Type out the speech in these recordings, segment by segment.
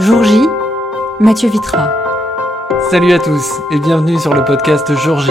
Jour J, Mathieu Vitra. Salut à tous et bienvenue sur le podcast Jour J.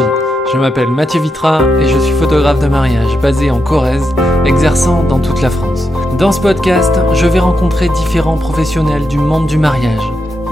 Je m'appelle Mathieu Vitra et je suis photographe de mariage basé en Corrèze, exerçant dans toute la France. Dans ce podcast, je vais rencontrer différents professionnels du monde du mariage.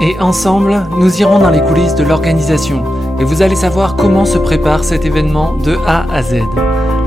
Et ensemble, nous irons dans les coulisses de l'organisation et vous allez savoir comment se prépare cet événement de A à Z.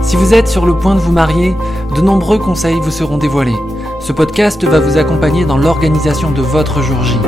Si vous êtes sur le point de vous marier, de nombreux conseils vous seront dévoilés. Ce podcast va vous accompagner dans l'organisation de votre jour J.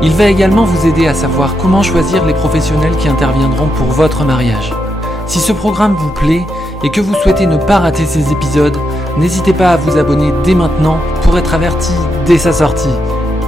Il va également vous aider à savoir comment choisir les professionnels qui interviendront pour votre mariage. Si ce programme vous plaît et que vous souhaitez ne pas rater ces épisodes, n'hésitez pas à vous abonner dès maintenant pour être averti dès sa sortie.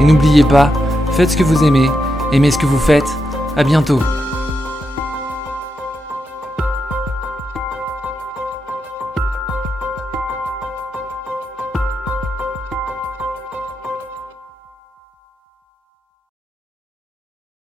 Et n'oubliez pas, faites ce que vous aimez, aimez ce que vous faites. À bientôt.